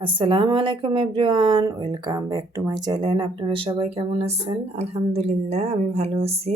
আসসালামু আলাইকুম everyone, welcome back to my channel. আপনারা সবাই কেমন আছেন? আলহামদুলিল্লাহ, আমি ভালো আছি।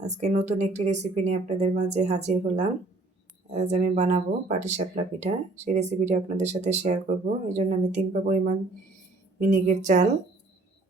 আজকে নতুন একটি রেসিপি নিয়ে আপনাদের মাঝে হাজির হলাম। আজ আমি বানাবো পাটি পাটিসাপলা পিঠা। সেই রেসিপিটা আপনাদের সাথে শেয়ার করব। এই জন্য আমি তিন পা পরিমাণ মিনিকের চাল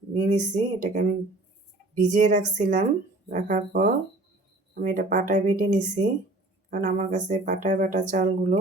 নিয়ে নিছি। এটাকে আমি ভিজিয়ে রাখছিলাম। রাখার পর আমি এটা পাটায় বেটে নিছি। কারণ আমার কাছে পাটায় বাটা চালগুলো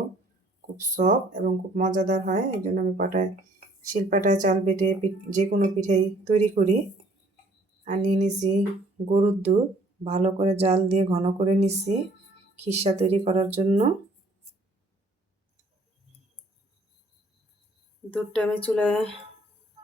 খুব সফট এবং খুব মজাদার হয়। এই জন্য আমি পাটায়, শিলপাটায় চাল বেটে যে কোনো পিঠাই তৈরি করি। আর নিয়ে নিছি গরুর দুধ, ভালো করে জাল দিয়ে ঘন করে নিছি খিসা তৈরি করার জন্য। দুধটা আমি চুলায়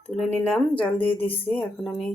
তুলে নিলাম, জাল দিয়ে দিচ্ছি এখন আমি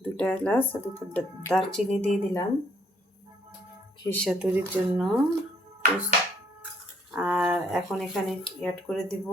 দুটা এলাচ দুটো দারচিনি দিয়ে দিলাম। খিসা তৈরির জন্য। আর এখন এখানে অ্যাড করে দিব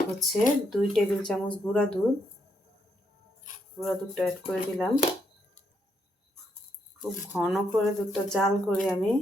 হচ্ছে দুই টেবিল চামচ গুঁড়া দুধ। গুঁড়া দুধটা অ্যাড করে দিলাম। খুব ঘন করে দুধটা জাল করে আমি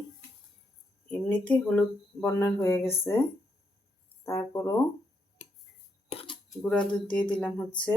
এমনিতেই হলুদ বন্যার হয়ে গেছে। তারপরও গুঁড়া দুধ দিয়ে দিলাম হচ্ছে।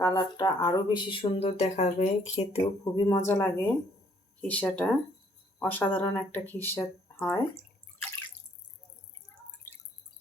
কালারটা আরও বেশি সুন্দর দেখাবে, খেতেও খুবই মজা লাগে খিসাটা অসাধারণ একটা খিসা হয়।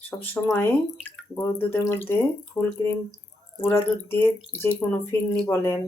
সবসময় গরুর দুধের মধ্যে ফুল ক্রিম, গুঁড়া দুধ দিয়ে যে কোনো ফিরনি বলেন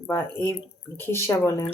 বা এই খিসা বলেন,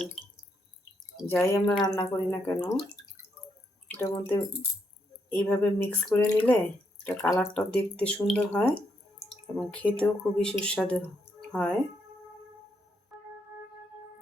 যাই আমরা রান্না করি না কেন, এটার মধ্যে এইভাবে মিক্স করে নিলে এটা কালারটা দেখতে সুন্দর হয় এবং খেতেও খুবই সুস্বাদু হয়।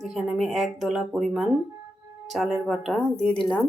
এখানে আমি এক দলা পরিমাণ চালের বাটা দিয়ে দিলাম।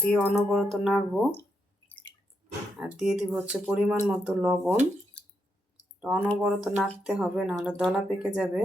দিয়ে অনবরত নাড়বো। আর দিয়ে দিব হচ্ছে পরিমাণ মতো লবণ। অনবরত নাড়তে হবে, নাহলে দলা পেকে যাবে।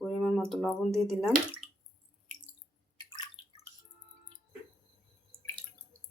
পরিমাণ মতো লবণ দিয়ে দিলাম।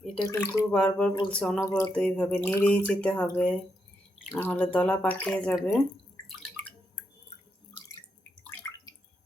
এটা কিন্তু বারবার বলছে, অনবরত এইভাবে নেড়েই যেতে হবে, নাহলে দলা পাকিয়ে যাবে।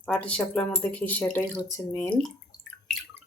পাটি সাপলার মধ্যে খিসাটাই হচ্ছে মেন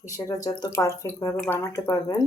সেটা যত পারফেক্টভাবে বানাতে পারবেন,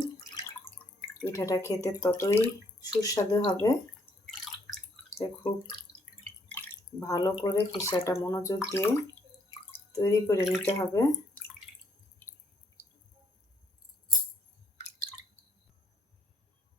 পিঠাটা খেতে ততই সুস্বাদু হবে। খুব ভালো করে খিসাটা মনোযোগ দিয়ে তৈরি করে নিতে হবে।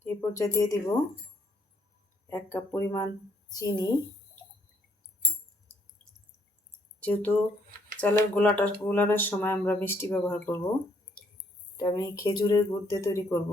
এই পর্যায়ে দিয়ে দিব এক কাপ পরিমাণ চিনি। যেহেতু চালের গোলাটা গোলানোর সময় আমরা মিষ্টি ব্যবহার করব। এটা আমি খেজুরের গুড় দিয়ে তৈরি করব।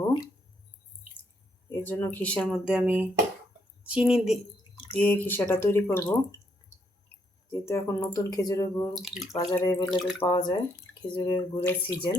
এর জন্য খিসার মধ্যে আমি চিনি দিয়ে খিসাটা তৈরি করব। যেহেতু এখন নতুন খেজুরের গুড় বাজারে অ্যাভেলেবেল পাওয়া যায়, খেজুরের গুড়ের সিজন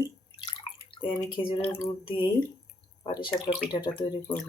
তাই আমি খেজুরের গুড় দিয়েই পাটিসাপটা পিঠাটা তৈরি করব।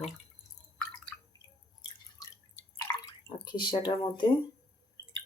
আর খিসাটার মধ্যে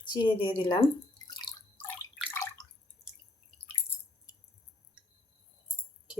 চিনি দিয়ে দিলাম।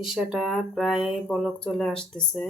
খিসাটা প্রায় বলক চলে আসতেছে।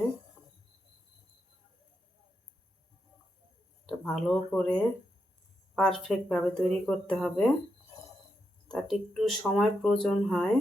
ভালো করে পারফেক্টভাবে তৈরি করতে হবে। তাতে একটু সময় প্রয়োজন হয়।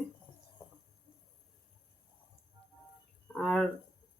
আর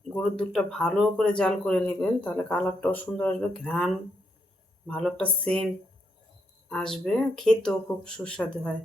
গরুর দুধটা ভালো করে জাল করে নেবেন, তাহলে কালারটাও সুন্দর আসবে, ঘ্রাণ, ভালো একটা সেন্ট আসবে, খেতেও খুব সুস্বাদু হয়।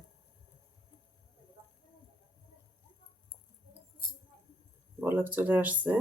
বলক চলে আসছে।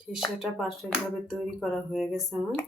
খিসাটা পারফেক্টভাবে তৈরি করা হয়ে গেছে আমার।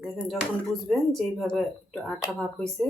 দেখেন, যখন বুঝবেন যে এইভাবে একটু আঠা ভাব হয়েছে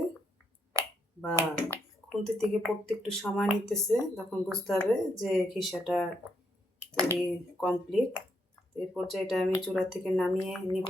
বা খুন্তি থেকে পড়তে একটু সময় নিতেছে, তখন বুঝতে হবে যে খিসাটা তৈরি কমপ্লিট এই পর্যায়ে আমি চূড়া থেকে নামিয়ে নিব।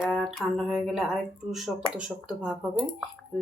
এটা ঠান্ডা হয়ে গেলে আরেকটু শক্ত শক্ত ভাব হবে।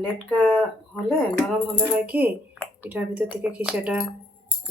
লেটকা হলে, নরম হলে হয় কি, পিঠার ভিতর থেকে খিসাটা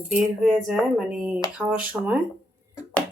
বের হয়ে যায় মানে খাওয়ার সময়।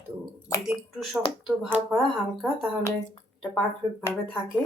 তো যদি একটু শক্ত ভাব হয়, হালকা, তাহলে এটা পারফেক্টভাবে থাকে।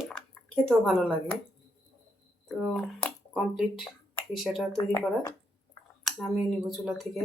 খেতেও ভালো লাগে। তো কমপ্লিট খিসাটা তৈরি করা। নামিয়ে নিব চুলা থেকে।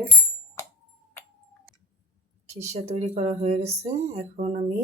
খিসা তৈরি করা হয়ে গেছে। এখন আমি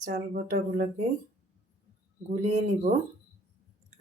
চাল বটাগুলোকে গুলিয়ে নিব।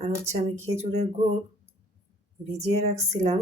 আর হচ্ছে আমি খেজুরের গুড় ভিজিয়ে রাখছিলাম।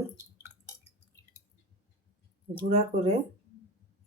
গুঁড়া করে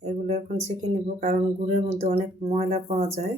এগুলো এখন ছেঁকে নিব, কারণ গুড়ের মধ্যে অনেক ময়লা পাওয়া যায়।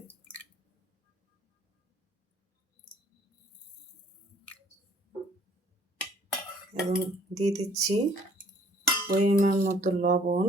এবং দিয়ে দিচ্ছি পরিমাণ মতো লবণ।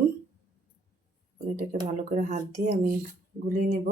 এটাকে ভালো করে হাত দিয়ে আমি গুলিয়ে নেব।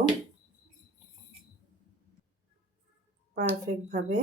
পারফেক্টভাবে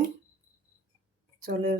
চলের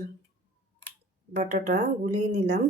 বাটাটা গুলিয়ে নিলাম।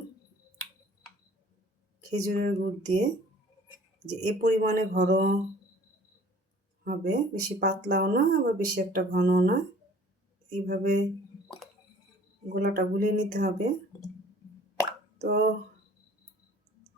খেজুরের গুড় দিয়ে যে এ পরিমাণে ঘন হবে, বেশি পাতলাও না, আবার বেশি একটা ঘন না। এইভাবে গোলাটা গুলিয়ে নিতে হবে। তো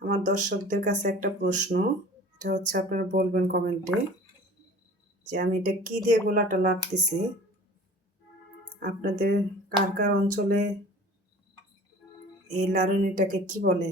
আমার দর্শকদের কাছে একটা প্রশ্ন, এটা হচ্ছে আপনারা বলবেন কমেন্টে যে আমি এটা কী দিয়ে গোলাটা লাগতেছি আপনাদের কার কার অঞ্চলে এই লাড়ুনিটাকে কি বলে?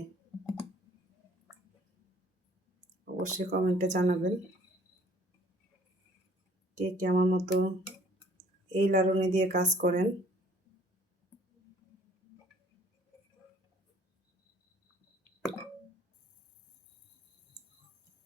অবশ্যই কমেন্টে জানাবেন। কে কে আমার মতো এই লাড়ুনি দিয়ে কাজ করেন?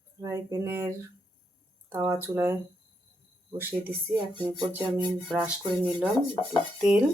ফ্রাই প্যানের তাওয়া চুলায় বসিয়ে দিছি। এখন পর্যায়ে আমি ব্রাশ করে নিলাম তেল।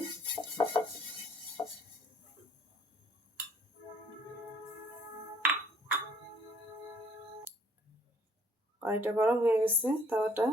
কড়াইটা গরম হয়ে গেছে, তাওয়াটা।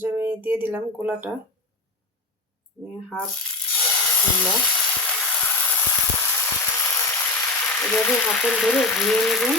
যে আমি দিয়ে দিলাম গোলাটা, আমি হাফ গোলা। এভাবে হাতের ধরে ধুয়ে নেবেন।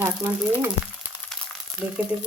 ঢাকনা দিয়ে রেখে দেব।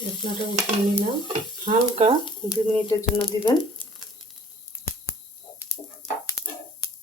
ঢাকনাটা উঠিয়ে নিলাম। হালকা দু মিনিটের জন্য দিবেন।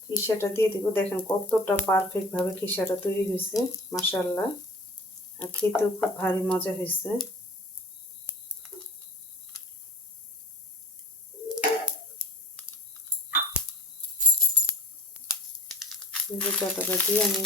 খিসাটা দিয়ে দিব। দেখেন কতটা পারফেক্টভাবে খিসাটা তৈরি হয়েছে মাসাল্লাহ আর খেতেও খুব ভারী মজা হয়েছে। চাটাটা দিয়ে আমি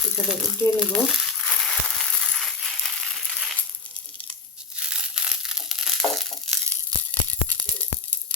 পিঠাটা উঠিয়ে নেব।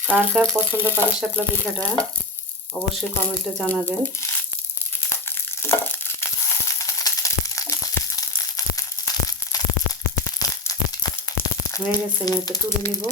কার কার পছন্দ পারে শাপলা পিঠাটা অবশ্যই কমেন্টে জানাবেন। হয়ে গেছে, আমি তুলে নিব।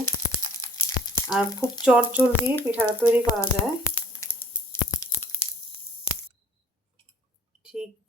আর খুব চট জলদি পিঠাটা তৈরি করা যায়।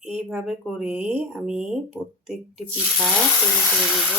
এইভাবে করেই আমি প্রত্যেকটি পিঠা তৈরি করে নেব।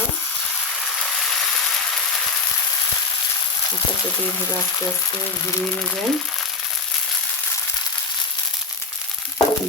এইভাবে আস্তে আস্তে ঘুরিয়ে নেবেন।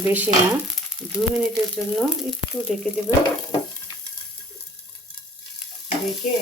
বেশি না, দু মিনিটের জন্য একটু ঢেকে দেবেন। ঢেকে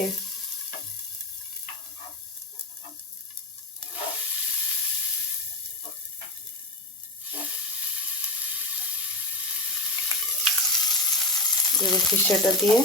এবার ফিসাটা দিয়ে।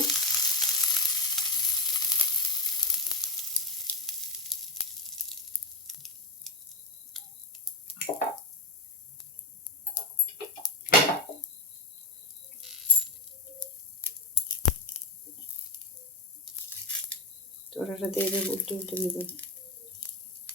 চোরাটা দিয়ে দেবে, উল্টে উল্টে নেবেন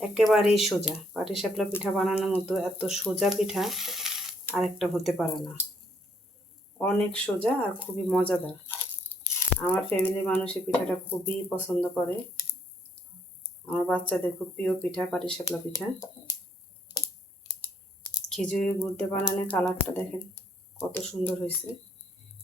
একেবারেই সোজা। পাটি সাপলা পিঠা বানানোর মতো এত সোজা পিঠা আরেকটা হতে পারে না। অনেক সোজা আর খুবই মজাদার। আমার ফ্যামিলির মানুষ এই পিঠাটা খুবই পছন্দ করে। আমার বাচ্চাদের খুব প্রিয় পিঠা পাটিসাপলা পিঠা। খিচুড়ি গুড়তে বানানো কালারটা দেখেন, কত সুন্দর হয়েছে।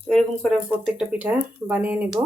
তো এরকম করে প্রত্যেকটা পিঠা বানিয়ে নেব।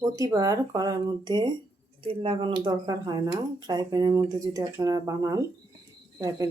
প্রতিবার করার মধ্যে তেল লাগানোর দরকার হয় না। ফ্রাই প্যানের মধ্যে যদি আপনারা বানান, ফ্রাই প্যান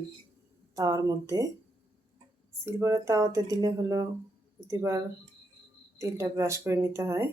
তাওয়ার মধ্যে। সিলভারের তাওয়াতে দিলে হলো প্রতিবার তেলটা ব্রাশ করে নিতে হয়।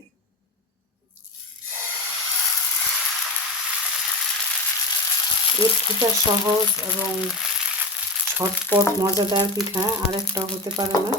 এর থেকে সহজ এবং ছটপট মজাদার পিঠা আর একটাও হতে পারে না।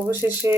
অবশেষে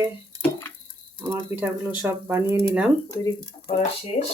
আমার পিঠাগুলো সব বানিয়ে নিলাম, তৈরি করা শেষ।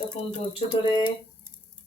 তখন ধৈর্য ধরে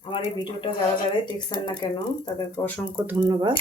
আমার এই ভিডিওটা যারা যারাই দেখছেন না কেন, তাদেরকে অসংখ্য ধন্যবাদ।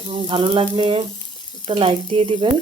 এবং ভালো লাগলে একটা লাইক দিয়ে দিবেন।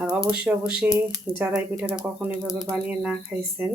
আর অবশ্যই অবশ্যই যারা এই পিঠাটা কখনো এভাবে বানিয়ে না খাইছেন,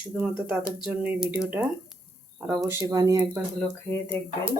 শুধুমাত্র তাদের জন্য এই ভিডিওটা। আর অবশ্যই বানিয়ে একবার হলো খেয়ে দেখবেন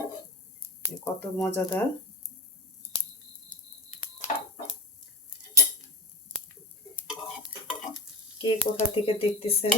কত মজাদার। কে কোথা থেকে দেখতেছেন?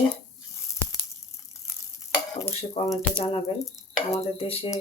অবশ্যই কমেন্টে জানাবেন। আমাদের দেশে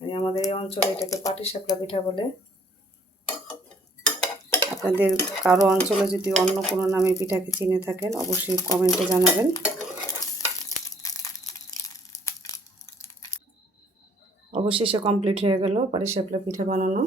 মানে আমাদের এই অঞ্চলে এটাকে পাটিসাপলা পিঠা বলে। আপনাদের কারও অঞ্চলে যদি অন্য কোনো নামে পিঠাকে চিনে থাকেন, অবশ্যই কমেন্টে জানাবেন। অবশেষে কমপ্লিট হয়ে গেল পাটিসাপলা পিঠা বানানো।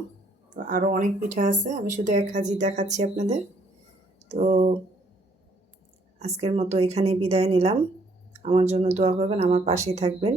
তো আরও অনেক পিঠা আছে। আমি শুধু এক হাজি দেখাচ্ছি আপনাদের। তো আজকের মতো এখানেই বিদায় নিলাম। আমার জন্য দোয়া করবেন, আমার পাশেই থাকবেন।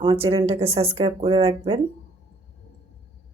আমার চ্যানেলটাকে সাবস্ক্রাইব করে রাখবেন।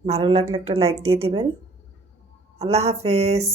ভালো লাগলে একটা লাইক দিয়ে দেবেন। আল্লাহ হাফেজ।